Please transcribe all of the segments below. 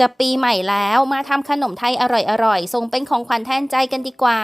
จะปีใหม่แล้วมาทำขนมไทยอร่อยๆ ส่งเป็นของขวัญแทนใจกันดีกว่า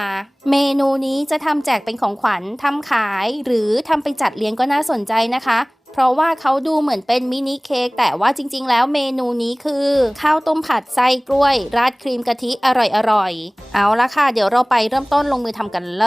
เมนูนี้จะทำแจกเป็นของขวัญทำขาย หรือทำไปจัดเลี้ยงก็น่าสนใจนะคะ เพราะว่าเขาดูเหมือนเป็นมินิเค้กแต่ว่าจริงๆ แล้วเมนูนี้คือ ข้าวต้มผัดไส้กล้วย ราดครีมกะทิอร่อยๆ เอาละค่ะ เดี๋ยวเราไปเริ่มต้นลงมือทำกันเล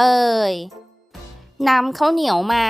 ยนำข้าวเหนียวมา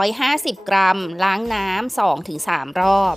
350 กรัม ล้างน้ำ2-3 รอบ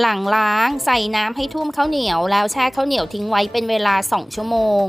หลังล้างใส่น้ำให้ท่วมข้าวเหนียวแล้วแช่ข้าวเหนียวทิ้งไว้เป็นเวลา 2 ชั่วโมง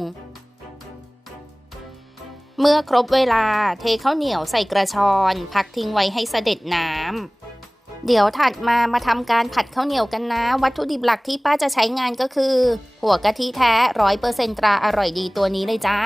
เมื่อครบเวลาเทข้าวเหนียวใส่กระชอนพักทิ้งไว้ให้เสด็จน้ำเดี๋ยวถัดมามาทำการผัดข้าวเหนียวกันนะ วัตถุดิบหลักที่ป้าจะใช้งานก็คือ หัวกะทิแท้ร้อยเปอร์เซนตราอร่อยดีตัวนี้เลยจ้า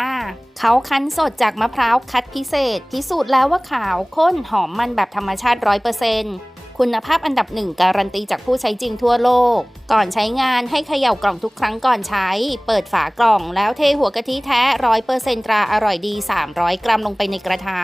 เขาคั้นสดจากมะพร้าวคัดพิเศษ พิสูจน์แล้วว่าขาวข้นหอมมันแบบธรรมชาติร้อยเปอร์เซนต์ คุณภาพอันดับหนึ่งการันตีจากผู้ใช้จริงทั่วโลก ก่อนใช้งานให้เขย่ากล่องทุกครั้งก่อนใช้ เปิดฝากล่องแล้วเทหัวกะทิแท้ร้อยเปอร์เซนตราอร่อยดี 300 กรัมลงไปในกระทะ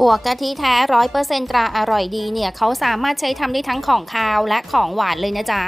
หัวกะทิแท้ร้อยเปอร์เซนตราอร่อยดีเนี่ยเขาสามารถใช้ทำได้ทั้งของคาวและของหวานเลยนะจ๊ะ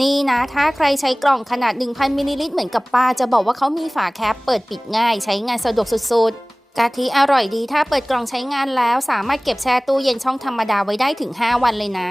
นี่นะ ถ้าใครใช้กล่องขนาด 1,000มิลลิลิตรเหมือนกับป้าจะบอกว่าเขามีฝาแคปเปิดปิดง่าย ใช้งานสะดวกสุดๆ กะทิอร่อยดีถ้าเปิดกล่องใช้งานแล้ว สามารถเก็บแช่ตู้เย็นช่องธรรมดาไว้ได้ถึง 5 วันเลยนะ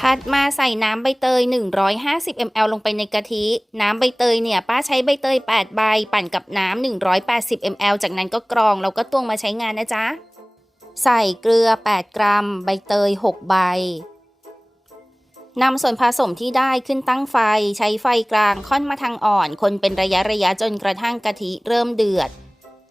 ถัดมาใส่น้ำใบเตย 150 ml ลงไปในกะทิ น้ำใบเตยเนี่ยป้าใช้ใบเตย 8 ใบ ปั่นกับน้ำ 180 ml จากนั้นก็กรองแล้วก็ตวงมาใช้งานนะจ๊ะ ใส่เกลือ 8 กรัม ใบเตย 6 ใบนำส่วนผสมที่ได้ขึ้นตั้งไฟ ใช้ไฟกลางค่อนมาทางอ่อน คนเป็นระยะระยะจนกระทั่งกะทิเริ่มเดือด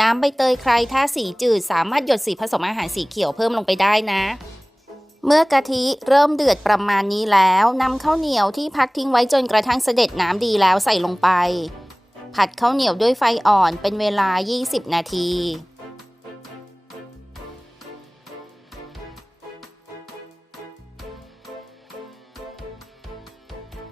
น้ำใบเตยใครถ้าสีจืดสามารถหยดสีผสมอาหารสีเขียวเพิ่มลงไปได้นะ เมื่อกะทิเริ่มเดือดประมาณนี้แล้วนำข้าวเหนียวที่พักทิ้งไว้จนกระทั่งเสด็จน้ำดีแล้วใส่ลงไป ผัดข้าวเหนียวด้วยไฟอ่อนเป็นเวลา 20 นาที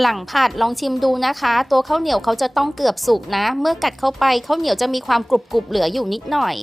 หลังผัดลองชิมดูนะคะ ตัวข้าวเหนียวเขาจะต้องเกือบสุกนะ เมื่อกัดเข้าไปข้าวเหนียวจะมีความกรุบกรุบๆเหลืออยู่นิดหน่อย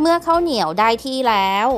เมื่อข้าวเหนียวได้ที่แล้ว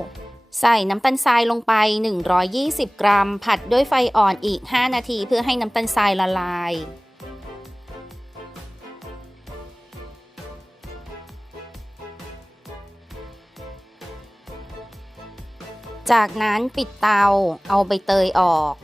ใส่น้ำตาลทรายลงไป 120 กรัม ผัดด้วยไฟอ่อนอีก 5 นาทีเพื่อให้น้ำตาลทรายละลายจากนั้นปิดเตา เอาใบเตยออก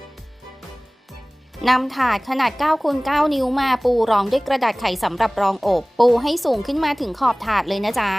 นำถาดขนาด9คูณ9นิ้วมาปูรองด้วยกระดาษไขสำหรับรองอบ ปูให้สูงขึ้นมาถึงขอบถาดเลยนะจ๊ะ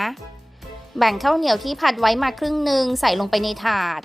แบ่งข้าวเหนียวที่ผัดไว้มาครึ่งหนึ่งใส่ลงไปในถาด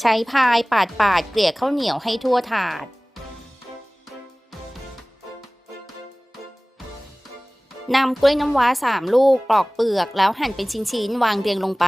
ใช้พายปาดปาดๆเกลี่ยข้าวเหนียวให้ทั่วถาดนำกล้วยน้ำว้า 3 ลูกปลอกเปลือกแล้วหั่นเป็นชิ้นๆ วางเรียงลงไป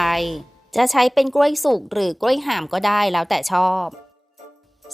จะใช้เป็นกล้วยสุกหรือกล้วยห่ามก็ได้แล้วแต่ชอบ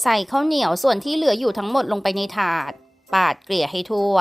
ใส่ข้าวเหนียวส่วนที่เหลืออยู่ทั้งหมดลงไปในถาด ปาดเกลี่ยให้ทั่ว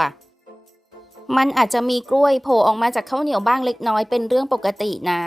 มันอาจจะมีกล้วยโผล่ออกมาจากข้าวเหนียวบ้างเล็กน้อยเป็นเรื่องปกตินะ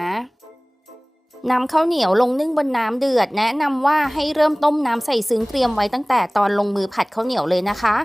นำข้าวเหนียวลงนึ่งบนน้ำเดือด แนะนำว่าให้เริ่มต้มน้ำใส่ซึ้งเตรียมไว้ตั้งแต่ตอนลงมือผัดข้าวเหนียวเลยนะคะ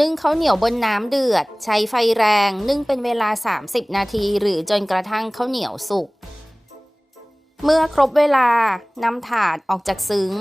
นึ่งข้าวเหนียวบนน้ำเดือด ใช้ไฟแรง นึ่งเป็นเวลา 30 นาที หรือจนกระทั่งข้าวเหนียวสุก เมื่อครบเวลานำถาดออกจากซึ้ง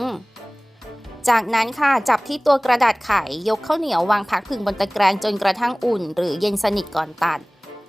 จากนั้นค่ะจับที่ตัวกระดาษไขยกข้าวเหนียววางพักผึ่งบนตะแกรงจนกระทั่งอุ่น หรือเย็นสนิทก่อนตัด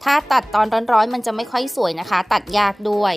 ถ้าตัดตอนร้อนๆ มันจะไม่ค่อยสวยนะคะ ตัดยากด้วย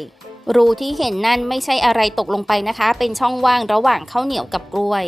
รูที่เห็นนั่นไม่ใช่อะไรตกลงไปนะคะ เป็นช่องว่างระหว่างข้าวเหนียวกับกล้วย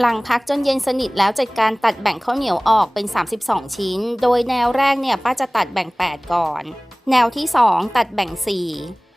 หลังพักจนเย็นสนิทแล้วจัดการตัดแบ่งข้าวเหนียวออกเป็น 32 ชิ้น โดยแนวแรกเนี่ยป้าจะตัดแบ่ง 8 ก่อน แนวที่ 2 ตัดแบ่ง 4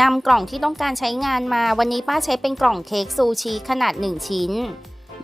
นำกล่องที่ต้องการใช้งานมาวันนี้ป้าใช้เป็นกล่องเค้กซูชิขนาด 1 ชิ้น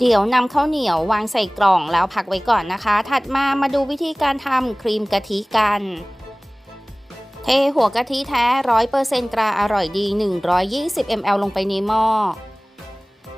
เดี๋ยวนำข้าวเหนียววางใส่กล่องแล้วพักไว้ก่อนนะคะ ถัดมามาดูวิธีการทำครีมกะทิกัน เทหัวกะทิแท้ร้อยเปอร์เซนตราอร่อยดี 120 ml ลงไปในหม้อ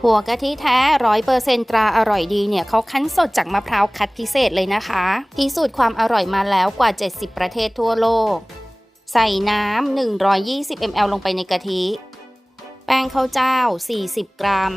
หัวกะทิแท้ร้อยเปอร์เซนตราอร่อยดีเนี่ยเขาคั้นสดจากมะพร้าวคัดพิเศษเลยนะคะ พิสูจน์ความอร่อยมาแล้วกว่า 70 ประเทศทั่วโลก ใส่น้ำ 120 ml ลงไปในกะทิ แป้งข้าวเจ้า 40 กรัม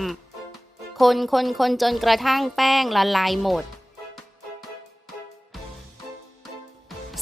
คนคนคนจนกระทั่งแป้งละลายหมด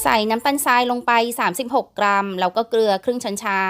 ใส่น้ำตาลทรายลงไป 36 กรัม แล้วก็เกลือครึ่งช้อนชา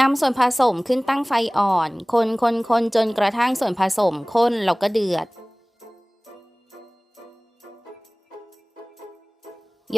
นำส่วนผสมขึ้นตั้งไฟอ่อน คนคนคนจนกระทั่งส่วนผสมข้นแล้วก็เดือด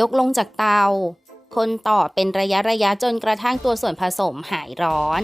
ยกลงจากเตา คนต่อเป็นระยะระยะจนกระทั่งตัวส่วนผสมหายร้อน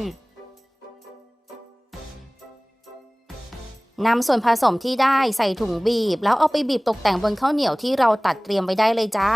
นำส่วนผสมที่ได้ใส่ถุงบีบ แล้วเอาไปบีบตกแต่งบนข้าวเหนียวที่เราตัดเตรียมไว้ได้เลยจ้า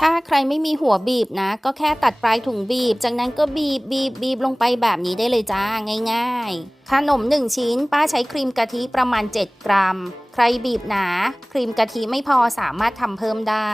ถ้าใครไม่มีหัวบีบนะ ก็แค่ตัดปลายถุงบีบ จากนั้นก็บีบบีบบีบลงไปแบบนี้ได้เลยจ้าง่ายๆ ขนม 1 ชิ้น ป้าใช้ครีมกะทิประมาณ 7 กรัม ใครบีบหนา ครีมกะทิไม่พอสามารถทำเพิ่มได้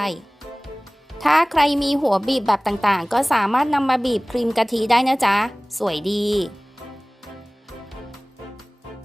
ถ้าใครมีหัวบีบแบบต่างๆ ก็สามารถนำมาบีบครีมกะทิได้นะจ๊ะ สวยดี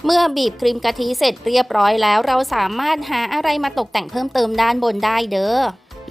เมื่อบีบครีมกะทิเสร็จเรียบร้อยแล้ว เราสามารถหาอะไรมาตกแต่งเพิ่มเติมด้านบนได้เด้อ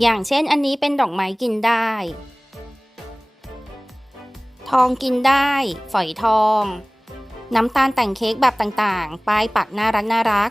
อย่างเช่นอันนี้เป็นดอกไม้กินได้ ทองกินได้ ฝอยทอง น้ำตาลแต่งเค้กแบบต่างๆ ป้ายปักน่ารักน่ารัก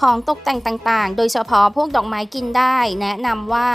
ของตกแต่งต่างๆ โดยเฉพาะพวกดอกไม้กินได้ แนะนำว่า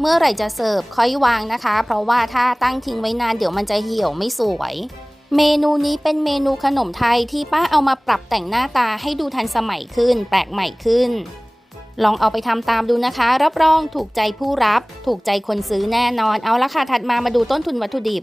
เมื่อไหร่จะเสิร์ฟค่อยวางนะคะ เพราะว่าถ้าตั้งทิ้งไว้นานเดี๋ยวมันจะเหี่ยวไม่สวย เมนูนี้เป็นเมนูขนมไทยที่ป้าเอามาปรับแต่งหน้าตาให้ดูทันสมัยขึ้น แปลกใหม่ขึ้น ลองเอาไปทำตามดูนะคะ รับรองถูกใจผู้รับ ถูกใจคนซื้อแน่นอนเอาละค่ะถัดมามาดูต้นทุนวัตถุดิบ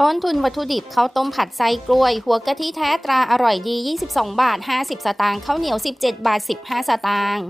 ต้นทุนวัตถุดิบข้าวต้มผัดไส้กล้วย หัวกะทิแท้ตราอร่อยดี 22 บาท 50 สตางค์ข้าวเหนียว 17 บาท 15 สตางค์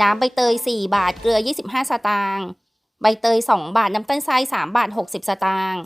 น้ำใบเตย 4 บาท เกลือ 25 สตางค์ ใบเตย 2 บาท น้ำตาลทราย 3 บาท 60 สตางค์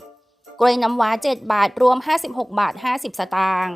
กล้วยน้ำว้า 7 บาท รวม 56 บาท 50 สตางค์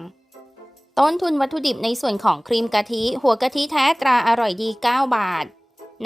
ต้นทุนวัตถุดิบในส่วนของครีมกะทิ หัวกะทิแท้ตราอร่อยดี 9 บาท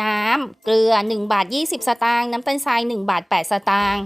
น้ำ เกลือ 1 บาท 20 สตางค์น้ำตาลทราย 1 บาท 8 สตางค์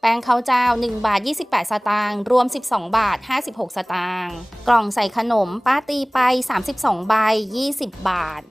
แป้งข้าวเจ้า 1 บาท 28 สตางค์รวม 12 บาท 56 สตางค์กล่องใส่ขนมป้าตีไป 32 ใบ 20 บาท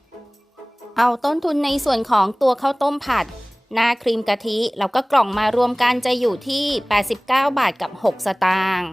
เอาต้นทุนในส่วนของตัวข้าวต้มผัด หน้าครีมกะทิแล้วก็กล่องมารวมกันจะอยู่ที่ 89 บาทกับ 6 สตางค์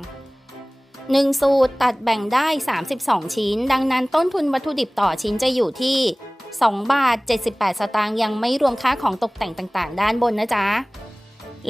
1สูตรตัดแบ่งได้ 32 ชิ้น ดังนั้นต้นทุนวัตถุดิบต่อชิ้นจะอยู่ที่ 2 บาท 78 สตางค์ยังไม่รวมค่าของตกแต่งต่างๆ ด้านบนนะจ๊ะ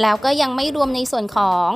แล้วก็ยังไม่รวมในส่วนของ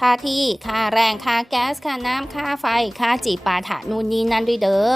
ค่าที่ ค่าแรง ค่าแก๊ส ค่าน้ำ ค่าไฟ ค่าจีปาถะนูนนี้นั่นด้วยเด้อ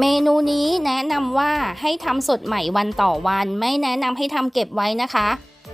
เมนูนี้แนะนำว่าให้ทำสดใหม่วันต่อวัน ไม่แนะนำให้ทำเก็บไว้นะคะ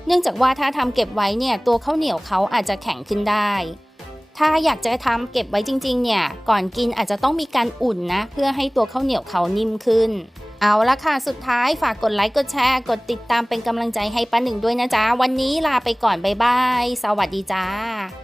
เนื่องจากว่าถ้าทำเก็บไว้เนี่ยตัวข้าวเหนียวเขาอาจจะแข็งขึ้นได้ ถ้าอยากจะทำเก็บไว้จริง ๆ เนี่ย ก่อนกินอาจจะต้องมีการอุ่นนะ เพื่อให้ตัวข้าวเหนียวเขานิ่มขึ้น เอาละค่ะ สุดท้ายฝากกดไลค์กดแชร์ กดติดตามเป็นกำลังใจให้ป้าหนึ่งด้วยนะจ๊ะ วันนี้ลาไปก่อนบ๊ายบายสวัสดีจ้า